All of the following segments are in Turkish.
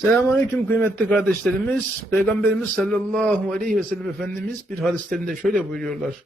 Selamünaleyküm kıymetli kardeşlerimiz. Peygamberimiz sallallahu aleyhi ve sellem Efendimiz bir hadislerinde şöyle buyuruyorlar.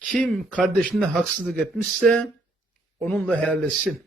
Kim kardeşine haksızlık etmişse onunla helalleşsin.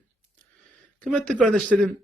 Kıymetli kardeşlerim,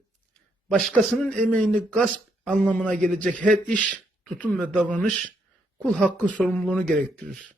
başkasının emeğini gasp anlamına gelecek her iş, tutum ve davranış kul hakkı sorumluluğunu gerektirir.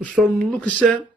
Bu sorumluluk ise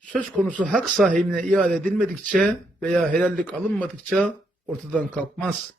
söz konusu hak sahibine iade edilmedikçe veya helallik alınmadıkça ortadan kalkmaz.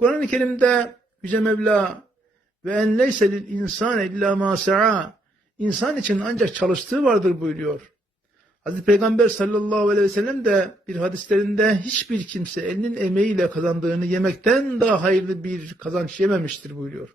Kur'an-ı Kerim'de Yüce Mevla ve en leyse lil insan illa ma insan için ancak çalıştığı vardır buyuruyor. Hazreti Peygamber sallallahu aleyhi ve sellem de bir hadislerinde hiçbir kimse elinin emeğiyle kazandığını yemekten daha hayırlı bir kazanç yememiştir buyuruyor.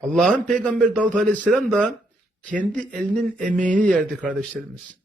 Allah'ın peygamberi Davut aleyhisselam da kendi elinin emeğini yerdi kardeşlerimiz.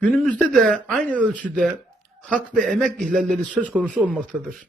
Günümüzde de aynı ölçüde hak ve emek ihlalleri söz konusu olmaktadır.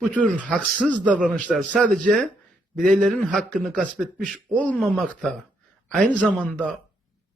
Bu tür haksız davranışlar sadece bireylerin hakkını gasp etmiş olmamakta, aynı zamanda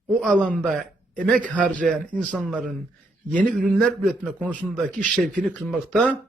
o alanda emek harcayan insanların yeni ürünler üretme konusundaki şevkini kırmakta,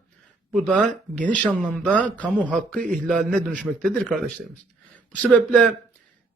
bu da geniş anlamda kamu hakkı ihlaline dönüşmektedir kardeşlerimiz. Bu sebeple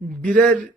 birer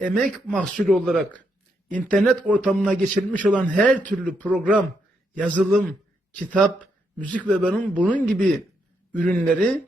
emek mahsulü olarak internet ortamına geçirilmiş olan her türlü program, yazılım, kitap, müzik ve bunun, bunun gibi ürünleri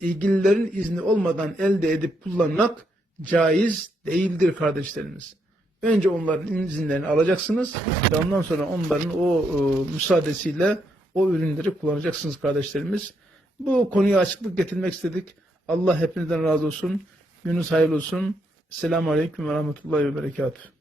ilgililerin izni olmadan elde edip kullanmak caiz değildir kardeşlerimiz. Önce onların izinlerini alacaksınız ve ondan sonra onların o e, müsaadesiyle o ürünleri kullanacaksınız kardeşlerimiz. Bu konuya açıklık getirmek istedik. Allah hepinizden razı olsun. Gününüz hayırlı olsun. Selamun Aleyküm ve Rahmetullahi ve Berekatuhu.